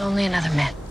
Only another man.